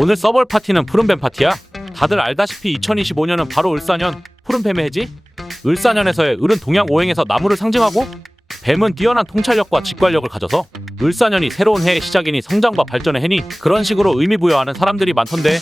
오늘 서벌 파티는 푸른뱀 파티야. 다들 알다시피 2025년은 바로 을사년, 푸른뱀의 해지. 을사년에서의 을은 동양 오행에서 나무를 상징하고 뱀은 뛰어난 통찰력과 직관력을 가져서 을사년이 새로운 해의 시작이니 성장과 발전의 해니 그런 식으로 의미 부여하는 사람들이 많던데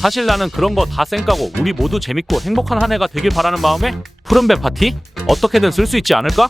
사실 나는 그런 거 다 쌩까고 우리 모두 재밌고 행복한 한 해가 되길 바라는 마음에 푸른뱀 파티 어떻게든 쓸 수 있지 않을까?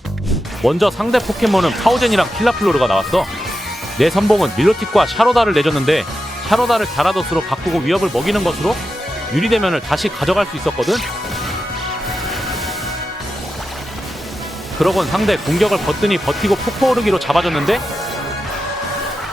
먼저 상대 포켓몬은 파우젠이랑 킬라플로르가 나왔어. 내 선봉은 밀로틱과 샤로다를 내줬는데 샤로다를 갸라도스로 바꾸고 위협을 먹이는 것으로 유리대면을 다시 가져갈 수 있었거든. 그러곤 상대 공격을 버튼이 버티고 폭포 오르기로 잡아줬는데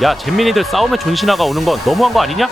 야 잼민이들 싸움에 존신아가 오는 건 너무한 거 아니냐?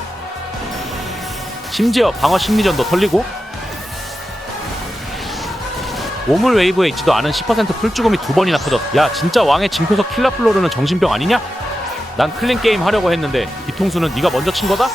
심지어 방어 심리전도 털리고 오물 웨이브에 있지도 않은 10% 풀죽음이 두 번이나 터졌어 야 진짜 왕의 징표석 킬라플로르는 정신병 아니냐? 난 클린 게임 하려고 했는데 뒤통수는 네가 먼저 친 거다?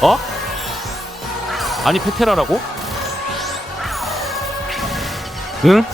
어? 아니 페테라라고? 응?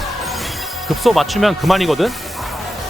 급소 맞추면 그만이거든?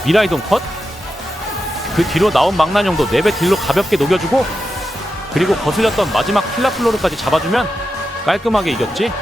미라이동 컷? 그 뒤로 나온 망나뇽도 4배 딜로 가볍게 녹여주고 그리고 거슬렸던 마지막 킬라플로르까지 잡아주면 깔끔하게 이겼지?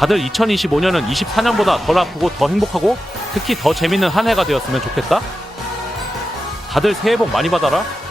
다들 2025년은 24년보다 덜 아프고 더 행복하고 특히 더 재밌는 한 해가 되었으면 좋겠다? 다들 새해 복 많이 받아라